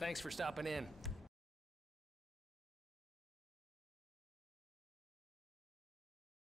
Thanks for stopping in.